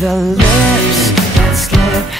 the lips that slip.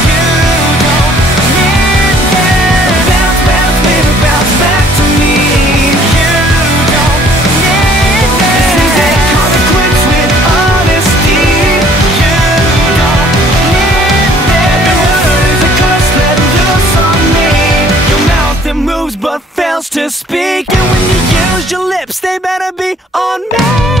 else to speak. And when you use your lips, they better be on me.